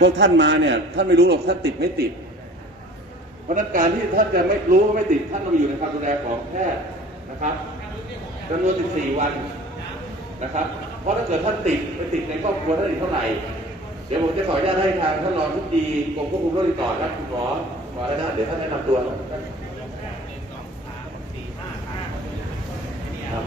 พวกท่านมาเนี่ยท่านไม่รู้หรอกท่านติดไม่ติด เพราะนั้นการที่ท่านจะไม่รู้ว่าไม่ติดท่านต้องอยู่ในความดูแลของแพทย์นะครับจำนวน14วันนะครับ เพราะถ้าเกิดท่านติดไปติดในครอบครัวท่านอีกเท่าไหร่ เดี๋ยวผมจะขออนุญาตให้ทางท่านรองทุกดีกรมควบคุมโรคติดต่อและคุณหมอหมอแล้วนะเดี๋ยวท่านแนะนำตัวครับ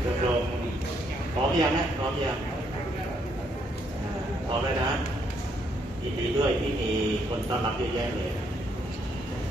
โดยตรงพร้อมยังนะพร้อมยังอ่าพร้อมแล้วนะ ยินดีด้วยที่มีคนต้อนรับเยอะแยะเลย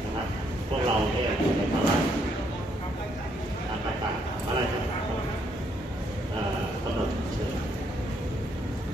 นะครับ พวกเราเนี่ยในภาวะทางต่างๆอะไรต่างๆเอ่อกำหนดเชื้อ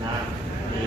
นะมี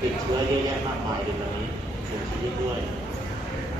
ติดเชื้อเยอะแยะมากมายในตอนนี้เสียชีวิตด้วย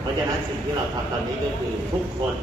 เพราะฉะนั้นสิ่งที่เราทำตอนนี้ก็คือทุกคน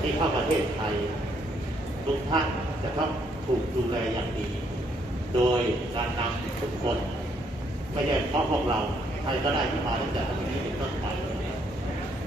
ที่เข้าประเทศไทยทุกท่านจะต้องถูกดูแลอย่างดี โดยการนำทุกคน ไม่ใช่เพราะพวกเราใครก็ได้ที่มาตั้งแต่วันนี้เป็นต้นไป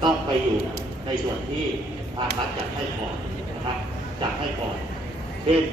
ต้องไปอยู่ในส่วนที่ทางรัฐจัดให้ก่อนนะครับจัดให้ก่อนเช่น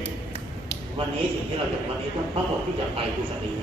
วันนี้สิ่งที่เราจะวันนี้ทั้งหมดที่จะไปคือสนี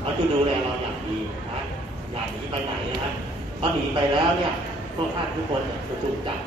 เขาจะดูแลเราอย่างดีนะอย่าหนีไปไหนนะครับเพราหนีไปแล้วเนี่ยพวกท่านทุกคนเนี่ยจะถูกจับ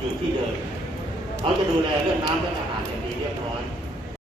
อยู่ที่เดิมเขาจะดูแลเรื่องน้ำเรื่องอาหารอย่างดีเรียบร้อย